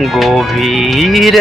গভীর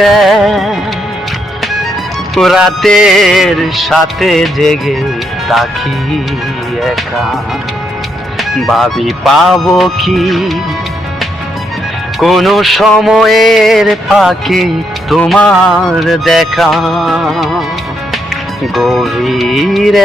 রাতের সাথে জেগে তাকি একা। ভাবি, পাবো কি? কোনো সময়ের পাকে তোমার দেখা। গভীর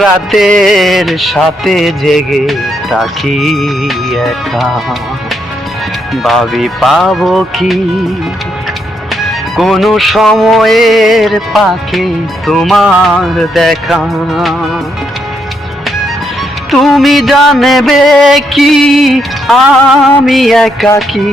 রাতের সাথে জেগে তাকি একা। ভাবি পাবো কি? কোনো সময়ের পাখি তোমার দেখা। তুমি জানবে কি আমি একাকি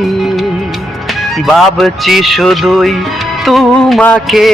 ভাবছি শুধুই তোমাকে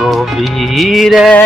গভীরে।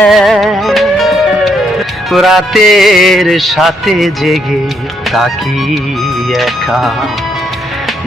রাতের সাথে জেগে তাকি একা।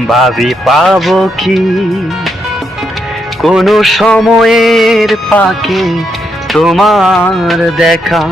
ভাবি, পাব কি? কোনো সময়ের পাকে তোমার দেখা।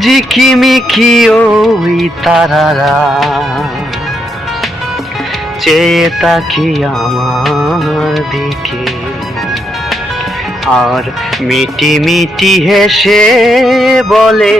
জিকিমিকি ওই তারারা চেয়ে তাকি আমার দিকে। আর মিটি মিটি হেসে বলে,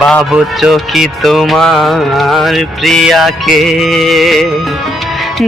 বাবু চকি তোমার প্রিয়াকে,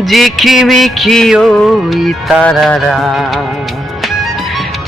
জিখিমিখি ওই তারারা,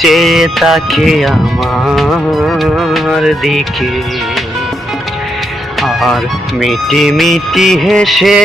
চেয়ে তাকে আমার দিকে। আর মিটি মিটি হেসে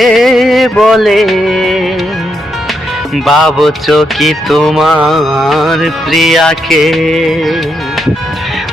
বলে ভাবছ কি তোমার প্রিয়াকে।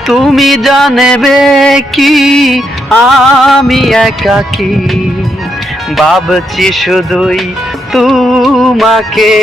তুমি জানবে কি আমি একাকি ভাবছি শুধুই তোমাকে।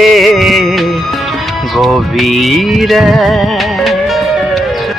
গভীর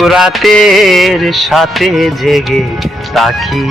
রাতের সাথে জেগে তাকি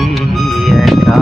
একা।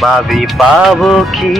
ভাবি পাবো কি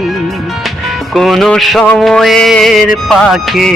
কোনো সময়ের পাখি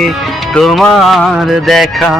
তোমার দেখা।